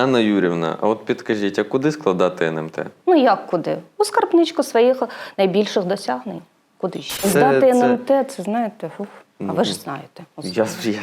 Анна Юрівна, а от підкажіть, а куди складати НМТ? Ну як куди? У скарбничку своїх найбільших досягнень. Куди ще? Це- Здати це- НМТ, це знаєте, уф, а ви ж знаєте. Я, я,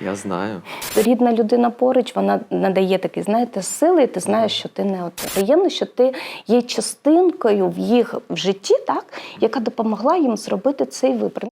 я знаю. Рідна людина поруч, вона надає такий, знаєте, сили, і ти знаєш, що ти не один. Приємно, що ти є частинкою в їх в житті, так, яка допомогла їм зробити цей вибір.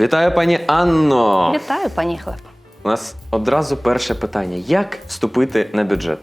Вітаю, пані Анно! Вітаю, пані Глеб. У нас одразу перше питання: як вступити на бюджет?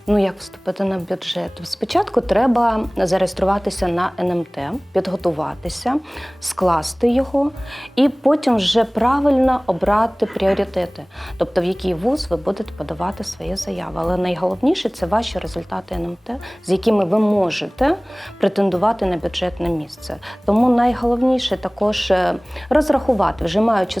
Ну, як вступити на бюджет? Спочатку треба зареєструватися на НМТ, підготуватися, скласти його і потім вже правильно обрати пріоритети, тобто в який вуз ви будете подавати свої заяви. Але найголовніше це ваші результати НМТ, з якими ви можете претендувати на бюджетне місце. Тому найголовніше також е, розрахувати, вже маючи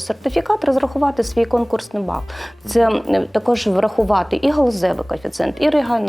сертифікат, розрахувати свій конкурсний бал. Це також врахувати і галузевий коефіцієнт, і регіональний.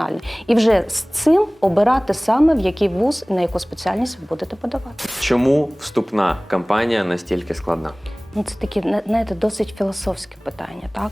І вже з цим обирати саме в який вуз на яку спеціальність ви будете подавати. Чому вступна кампанія настільки складна? Ну це такі знаєте, досить філософське питання, так?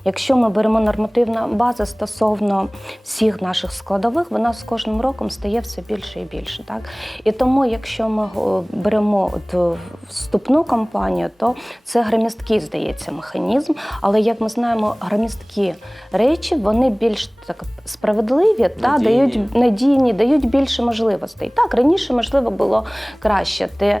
Якщо ми беремо нормативна база стосовно всіх наших складових, вона з кожним роком стає все більше і більше. Так? І тому, якщо ми беремо от е, вступну кампанію, то це громісткий, здається, механізм. Але як ми знаємо, громісткі речі вони більш так справедливі та Надійні. дають надійні, дають більше можливостей. Так, раніше, можливо, було краще. Ти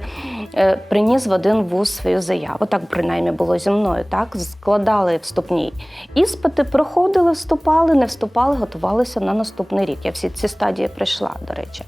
е, приніс в один вуз свою заяву. Так, принаймні, було зі мною. Так, складали вступні іспити, проходили, вступали, не вступали, готувалися на наступний рік. Я всі ці стадії пройшла, до речі.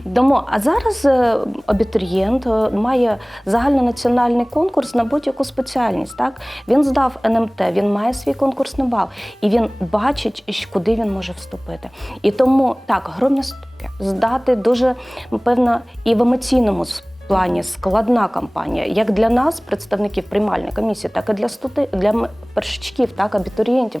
Тому, а зараз е, абітурієнт е, має загальнонаціональний конкурс на будь-яку спеціальність. Так? Він здав НМТ, він має свій конкурсний бал, і він бачить, куди він може вступити. І тому так, громістки здати дуже певно і в емоційному плані складна кампанія, як для нас, представників приймальної комісії, так і для студи... для першачків, так абітурієнтів,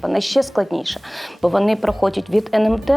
вона ще складніша, бо вони проходять від НМТ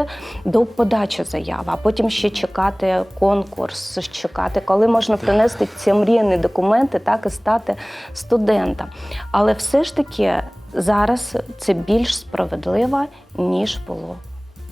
до подачі заяви, а потім ще чекати конкурс, чекати, коли можна принести ці мріяні документи, так і стати студентом. Але все ж таки зараз це більш справедливо, ніж було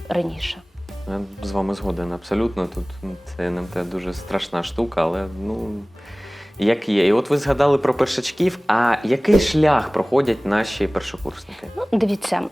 раніше. Я з вами згоден абсолютно. Тут ну, це НМТ дуже страшна штука, але ну як є. І от ви згадали про першачків. А який шлях проходять наші першокурсники? Ну, дивіться.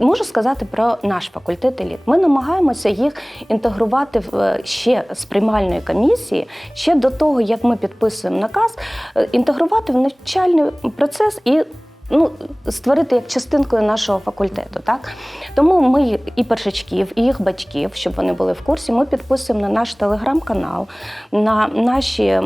Можу сказати про наш факультет еліт. Ми намагаємося їх інтегрувати в е, ще з приймальної комісії, ще до того, як ми підписуємо наказ, е, інтегрувати в навчальний процес і ну, створити як частинкою нашого факультету. Так? Тому ми і першачків, і їх батьків, щоб вони були в курсі, ми підписуємо на наш телеграм-канал, на наші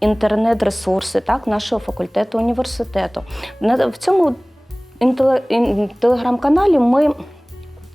інтернет-ресурси, так, нашого факультету університету. В цьому телеграм-каналі ми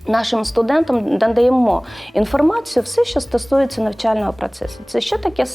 нашим студентам надаємо інформацію, все, що стосується навчального процесу. Це що таке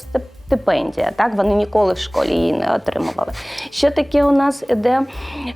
стипендія? Так, вони ніколи в школі її не отримували. Що таке у нас іде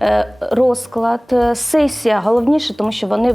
е, розклад, е, сесія. Головніше, тому що вони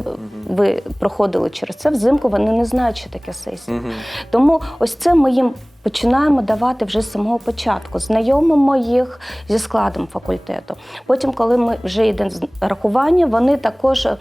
ви проходили через це взимку, вони не знають, що таке сесія. Тому ось це ми їм починаємо давати вже з самого початку. Знайомимо їх зі складом факультету. Потім, коли ми вже йде з- рахування, вони також е,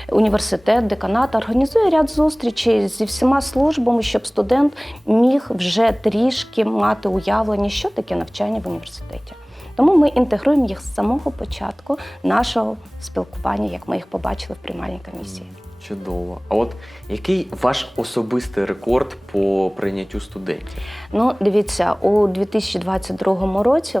університет, деканат організує ряд зустрічей зі всіма службами, щоб студент міг вже трішки мати уявлення, що таке навчання в університеті. Тому ми інтегруємо їх з самого початку нашого спілкування, як ми їх побачили в приймальній комісії. Чудово. А от який ваш особистий рекорд по прийняттю студентів? Ну, дивіться, у 2022 році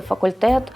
факультет,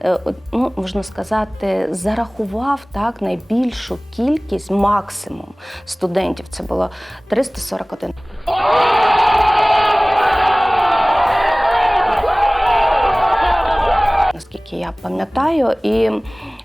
е, ну, можна сказати, зарахував так найбільшу кількість, максимум студентів. Це було 341. Наскільки я пам'ятаю, і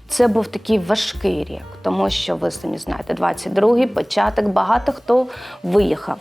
це був такий важкий рік, тому що ви самі знаєте, 22-й початок, багато хто виїхав.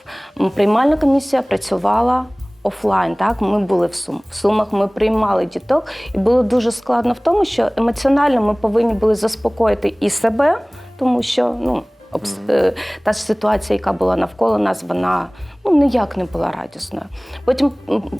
Приймальна комісія працювала офлайн. Так, ми були в Сум. В Сумах ми приймали діток, і було дуже складно в тому, що емоціонально ми повинні були заспокоїти і себе, тому що ну. Обс- Мгм. е, Та ж ситуація, яка була навколо нас, вона ну, ніяк не була радісною. Потім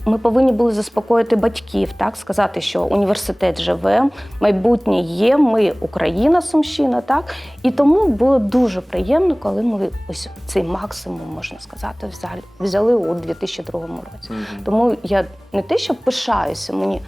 ми повинні були заспокоїти батьків, так, сказати, що університет живе, майбутнє є, ми Україна, Сумщина, так. І тому було дуже приємно, коли ми ось цей максимум, можна сказати, взяли, взяли у 2002 році. Мгм. Тому я не те, що пишаюся, мені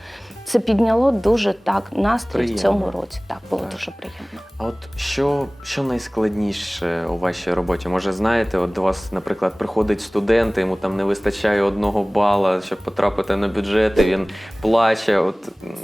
це підняло дуже так настрій Приємно. в цьому році. Так, було Так. дуже приємно. А от що, що найскладніше у вашій роботі? Може, знаєте, от до вас, наприклад, приходить студент, йому там не вистачає одного бала, щоб потрапити на бюджет, і він плаче. От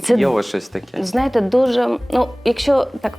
Це- є у вас щось таке? Знаєте, дуже, ну, якщо так.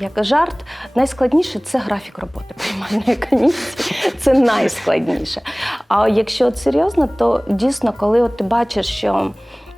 Як жарт, найскладніше це графік роботи приймальної комісії. Це найскладніше. А якщо от серйозно, то дійсно, коли от ти бачиш, що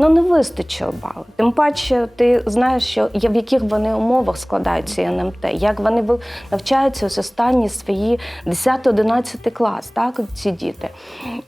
ну не вистачило балу, тим паче ти знаєш, що в яких вони умовах складають ці НМТ, як вони навчаються ось останні свої 10-11 клас, так, ці діти.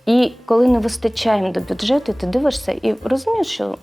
І коли не вистачає їм до бюджету, ти дивишся і розумієш, що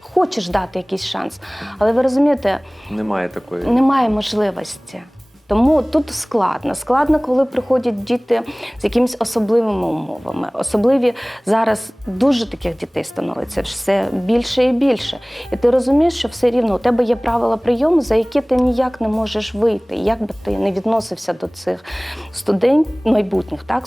хочеш дати якийсь шанс, але ви розумієте, Немає такої. немає можливості. Тому тут складно. Складно, коли приходять діти з якимись особливими умовами. Особливі зараз дуже таких дітей становиться все більше і більше. І ти розумієш, що все рівно у тебе є правила прийому, за які ти ніяк не можеш вийти. Як би ти не відносився до цих студентів, майбутніх так,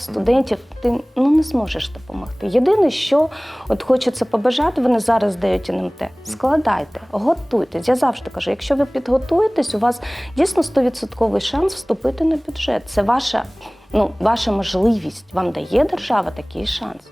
студентів, ти ну, не зможеш допомогти. Єдине, що от хочеться побажати, вони зараз дають НМТ. Складайте, готуйтесь. Я завжди кажу, якщо ви підготуєтесь, у вас дійсно 100% шанс вступити на бюджет. Це ваша, ну, ваша можливість. Вам дає держава такий шанс.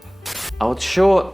А от що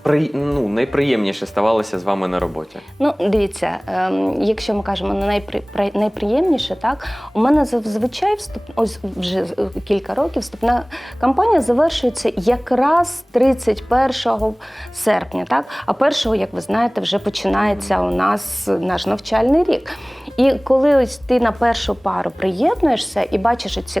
при... ну, найприємніше ставалося з вами на роботі? Ну, дивіться, ем, якщо ми кажемо на найпри... найприємніше, так у мене зазвичай вступ... ось вже е, кілька років вступна кампанія завершується якраз 31 серпня, так а 1, як ви знаєте, вже починається у нас наш навчальний рік. І коли ось ти на першу пару приєднуєшся і бачиш ці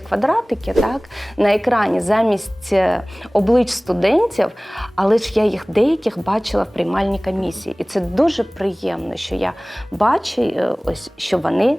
квадратики, так на екрані замість е, облич студентів, але ж я їх деяких бачила в приймальній комісії, і це дуже приємно, що я бачу, е, ось що вони.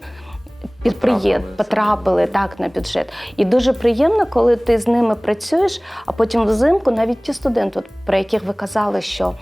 Підприєд Потрапили, так на бюджет. І дуже приємно, коли ти з ними працюєш, а потім взимку навіть ті студенти, про яких ви казали, що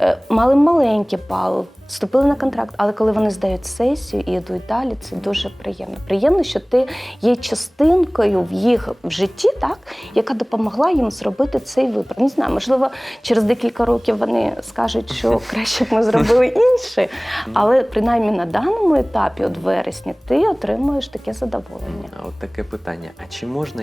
е, мали маленькі бали, вступили на контракт, але коли вони здають сесію і йдуть далі, це дуже приємно. Приємно, що ти є частинкою в їх в житті, так, яка допомогла їм зробити цей вибір. Не знаю, можливо, через декілька років вони скажуть, що краще б ми зробили інше. Але принаймні на даному етапі, от вересні, ти отримуєш таке задоволення. А от таке питання: а чи можна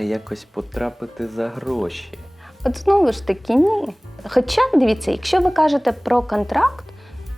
якось потрапити за гроші? От знову ж таки, ні. Хоча, дивіться, якщо ви кажете про контракт,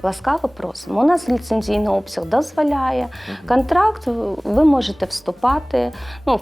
ласкаво просимо. У нас ліцензійний обсяг дозволяє. Контракт ви можете вступати, ну,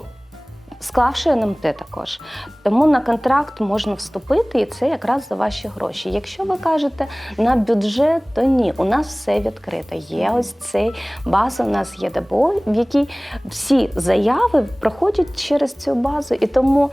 склавши НМТ також. Тому на контракт можна вступити, і це якраз за ваші гроші. Якщо ви кажете на бюджет, то ні, у нас все відкрито. Є ось цей база, у нас є ДБО, в якій всі заяви проходять через цю базу. І тому,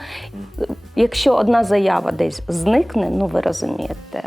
якщо одна заява десь зникне, ну ви розумієте.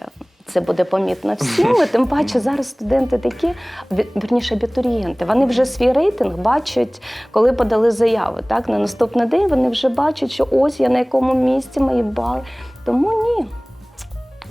Це буде помітно всім, і тим паче зараз студенти такі, вірніше абітурієнти. Вони вже свій рейтинг бачать, коли подали заяву. Так на наступний день вони вже бачать, що ось я на якому місці мої бали. Тому ні.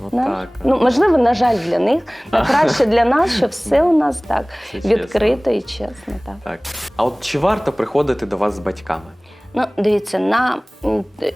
От На- так. Ну, можливо, на жаль, для них, на краще для нас, що все у нас так відкрито і чесно. Так. так. А от чи варто приходити до вас з батьками? Ну, дивіться, на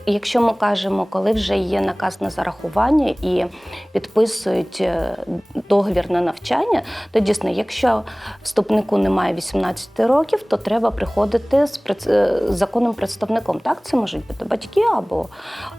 якщо ми кажемо, коли вже є наказ на зарахування і підписують е, договір на навчання, то дійсно, якщо вступнику немає 18 років, то треба приходити з е, законним представником. Так, це можуть бути батьки або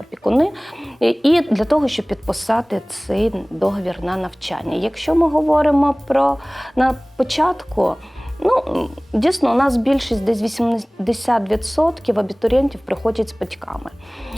опікуни. І для того, щоб підписати цей договір на навчання. Якщо ми говоримо про на початку. Ну, дійсно, у нас більшість десь 80% абітурієнтів приходять з батьками.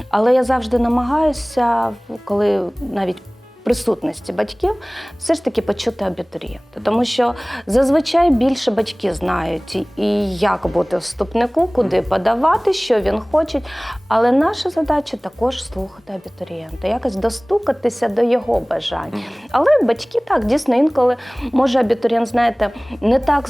Але я завжди намагаюся, коли навіть присутності батьків все ж таки почути абітурієнта. Тому що зазвичай більше батьки знають і- як бути вступнику, куди подавати, що він хоче. Але наша задача також слухати абітурієнта, якось достукатися до його бажань. Але батьки так дійсно інколи може абітурієнт, знаєте, не так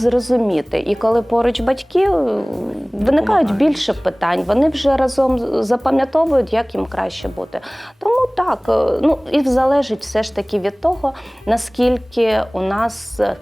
зрозуміти. І коли поруч батьки е, виникають більше питань, вони вже разом запам'ятовують, як їм краще бути. Тому так, е, ну і залежить все ж таки від того, наскільки у нас. е,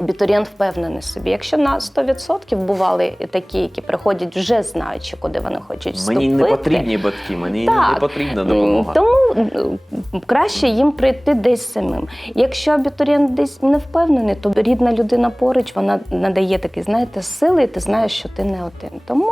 Абітурієнт впевнений собі. Якщо на 100% бували такі, які приходять вже знаючи, куди вони хочуть вступити. Мені не потрібні батьки, мені не потрібна допомога. Тому краще їм прийти десь самим. Якщо абітурієнт десь не впевнений, то рідна людина поруч вона надає такий, знаєте, сили, і ти знаєш, що ти не один. Тому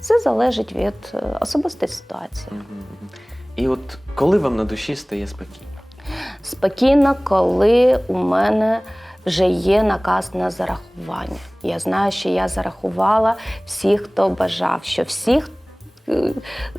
все залежить від е, особистої ситуації. І от коли вам на душі стає спокійно? Спокійно, коли у мене вже є наказ на зарахування. Я знаю, що я зарахувала всіх, хто бажав, що всіх. е,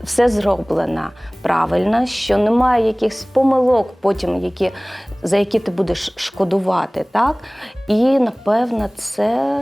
Все зроблено правильно, що немає якихось помилок, потім які, за які ти будеш шкодувати. Так? І напевно, це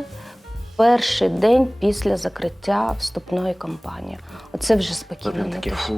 перший день після закриття вступної кампанії. Оце вже спокійно. таке фу.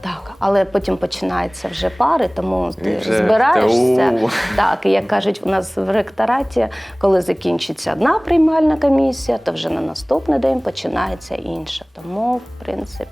Так, але потім починаються вже пари, тому ти вже збираєшся. та. Так, як кажуть, у нас в ректораті, коли закінчиться одна приймальна комісія, то вже на наступний день починається інша. Тому, в принципі,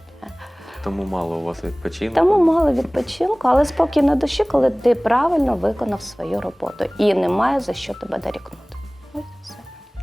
Тому мало у вас відпочинку. тому мало відпочинку, але спокій на душі, коли ти правильно виконав свою роботу і немає за що тебе дорікнути. Ось все.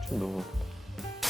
Чудово.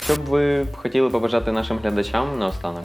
Що б ви хотіли побажати нашим глядачам наостанок?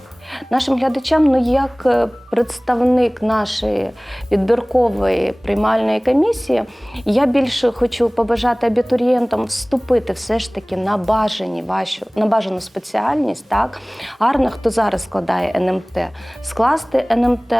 Нашим глядачам, ну як е, представник нашої відбіркової приймальної комісії, я більше хочу побажати абітурієнтам вступити все ж таки на бажані вашу на бажану спеціальність. Так гарно, хто зараз складає НМТ, скласти НМТ.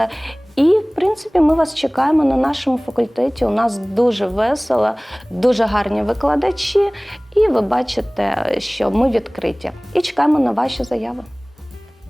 І, в принципі, ми вас чекаємо на нашому факультеті. У нас дуже весело, дуже гарні викладачі, і ви бачите, що ми відкриті. І чекаємо на ваші заяви.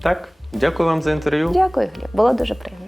Так, дякую вам за інтерв'ю. Дякую, Гліб. Було дуже приємно.